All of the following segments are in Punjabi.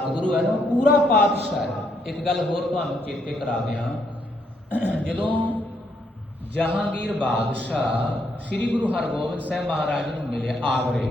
ਸਤਿਗੁਰੂ ਹੈ ਨਾ ਪੂਰਾ ਪਾਤਸ਼ਾਹ ਹੈ। ਇੱਕ ਗੱਲ ਹੋਰ ਤੁਹਾਨੂੰ ਚੇਤੇ ਕਰਾ ਦਿਆਂ। ਜਦੋਂ ਜਹਾਂਗੀਰ ਬਾਦਸ਼ਾਹ ਸ੍ਰੀ ਗੁਰੂ ਹਰਗੋਬਿੰਦ ਸਾਹਿਬ ਮਹਾਰਾਜ ਨੂੰ ਮਿਲੇ ਆਗਰੇ,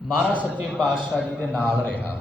ਮਹਾਰਾਜ ਸੱਚੇ ਪਾਤਸ਼ਾਹ ਜੀ ਦੇ ਨਾਲ ਰਿਹਾ।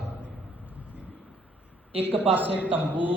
ਇੱਕ ਪਾਸੇ ਤੰਬੂ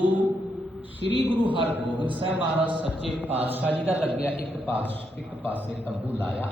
ਸ੍ਰੀ ਗੁਰੂ ਹਰਗੋਬਿੰਦ ਸਾਹਿਬ ਮਹਾਰਾਜ ਸੱਚੇ ਪਾਤਸ਼ਾਹ ਜੀ ਦਾ ਲੱਗਿਆ, ਇੱਕ ਪਾਸ ਇੱਕ ਪਾਸੇ ਤੰਬੂ ਲਾਇਆ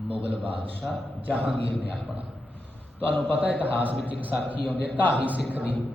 ਮੁਗਲ ਬਾਦਸ਼ਾਹ ਜਹਾਂਗੀਰ ਨੇ ਆਪਣਾ। ਤੁਹਾਨੂੰ ਪਤਾ ਇਤਿਹਾਸ ਵਿੱਚ ਇੱਕ ਸਾਖੀ ਆਉਂਦੀ ਹੈ, ਘਾਹੀ ਸਿੱਖ ਦੀ।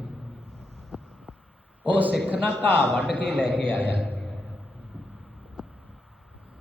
ਉਹ ਸਿੱਖ ਨਾ ਘਾਹ ਵੱਢ ਕੇ ਲੈ ਕੇ ਆਇਆ।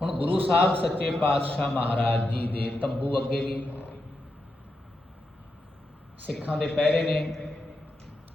ਹੁਣ ਗੁਰੂ ਸਾਹਿਬ ਸੱਚੇ ਪਾਤਸ਼ਾਹ ਮਹਾਰਾਜ ਜੀ ਦੇ ਤੰਬੂ ਅੱਗੇ ਵੀ ਸਿੱਖਾਂ ਦੇ ਪਹਿਰੇ ਨੇ।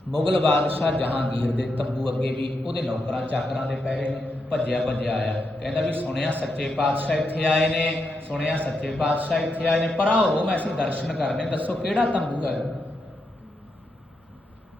ਮੁਗਲ ਬਾਦਸ਼ਾਹ ਜਹਾਂਗੀਰ ਦੇ ਤੰਬੂ ਅੱਗੇ ਵੀ ਉਹਦੇ ਨੌਕਰਾਂ ਚਾਕਰਾਂ ਦੇ ਪਹਿਰੇ ਨੇ ਭੱਜਿਆ ਭੱਜਿਆ ਆਇਆ। ਕਹਿੰਦਾ ਵੀ ਸੁਣਿਆ ਸੱਚੇ ਪਾਤਸ਼ਾਹ ਇੱਥੇ ਆਏ ਨੇ, ਸੁਣਿਆ ਸੱਚੇ ਪਾਤਸ਼ਾਹ ਇੱਥੇ ਆਏ ਨੇ। ਪਰਾਂ ਹੋ ਮੈਂ ਅਸੀਂ ਦਰਸ਼ਨ ਕਰਨੇ, ਦੱਸੋ ਕਿਹੜਾ ਤੰਬੂ ਹੈ?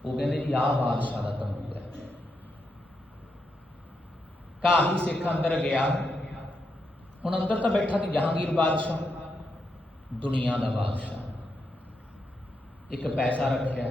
ਉਹ ਕਹਿੰਦੇ ਜੀ, ਆਹ ਬਾਦਸ਼ਾਹ ਦਾ ਤੰਬੂ ਹੈ। ਕਾਹੀ ਸਿੱਖ ਅੰਦਰ ਗਿਆ। ਹੁਣ ਅੰਦਰ ਤਾਂ ਬੈਠਾ ਸੀ ਜਹਾਂਗੀਰ ਬਾਦਸ਼ਾਹ। ਦੁਨੀਆ ਦਾ ਬਾਦਸ਼ਾਹ। ਇੱਕ ਪੈਸਾ ਰੱਖਿਆ।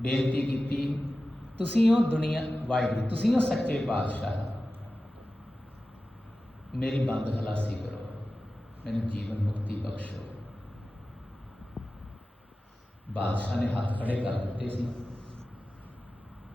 ਬੇਨਤੀ ਕੀਤੀ, ਤੁਸੀਂ ਉਹ ਦੁਨੀਆ, ਵਾਹਿਗੁਰੂ, ਤੁਸੀਂ ਉਹ ਸੱਚੇ ਪਾਤਸ਼ਾਹ ਮੇਰੀ ਬੰਦ ਖਲਾਸੀ ਕਰੋ, ਮੈਨੂੰ ਜੀਵਨ ਮੁਕਤੀ ਬਖਸ਼ੋ। ਬਾਦਸ਼ਾਹ ਨੇ ਹੱਥ ਖੜੇ ਕਰ ਦਿੱਤੇ ਸੀ।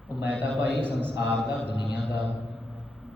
ਉਹ ਮੈਂ ਤਾਂ ਭਾਈ ਸੰਸਾਰ ਦਾ, ਦੁਨੀਆ ਦਾ,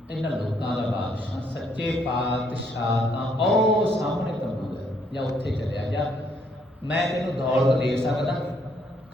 ਇਹਨਾਂ ਲੋਕਾਂ ਦਾ ਬਾਦਸ਼ਾਹ, ਸੱਚੇ ਪਾਤਸ਼ਾਹ ਤਾਂ ਉਹ ਸਾਹਮਣੇ ਤੰਬੂ ਹੈ, ਜਾਂ ਉੱਥੇ ਚਲਿਆ ਜਾ। ਮੈਂ ਤੈਨੂੰ ਦੌਲਤ ਦੇ ਸਕਦਾ,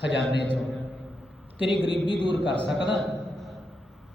ਖਜ਼ਾਨੇ ਚੋਂ। ਤੇਰੀ ਗਰੀਬੀ ਦੂਰ ਕਰ ਸਕਦਾ।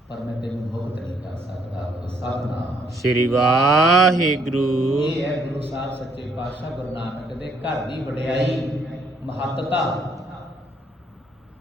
ਪਰ ਮੈਂ ਤੈਨੂੰ ਮੁਕਤ ਨਹੀਂ ਕਰ ਸਕਦਾ। ਸਤਨਾਮ ਸ੍ਰੀ ਵਾਹਿਗੁਰੂ। ਇਹ ਹੈ ਗੁਰੂ ਸਾਹਿਬ ਸੱਚੇ ਪਾਤਸ਼ਾਹ ਗੁਰੂ ਨਾਨਕ ਦੇ ਘਰ ਦੀ ਵਡਿਆਈ ਮਹੱਤਤਾ।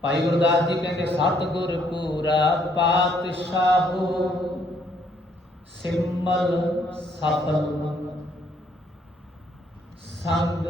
ਭਾਈ ਗੁਰਦਾਸ ਜੀ ਕਹਿੰਦੇ ਸਤਿਗੁਰ ਪੂਰਾ ਪਾਤਸ਼ਾਹੋ ਸਿਮਲ ਸਫਲ ਸੰਗ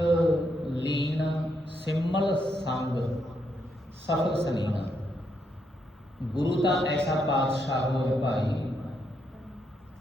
ਲੀਨ ਸਿਮਲ ਸੰਗ ਸਫਲ ਸਲੀਨਾ ਗੁਰੂ ਤਾਂ ਐਸਾ ਪਾਤਸ਼ਾਹ ਹੋਏ ਭਾਈ,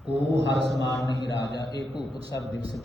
ਕੋ ਹਰ ਸਮਾਨ ਨਹੀਂ ਰਾਜਾ, ਇਹ ਭੂਪਤ ਸਭ ਦਿਵਸ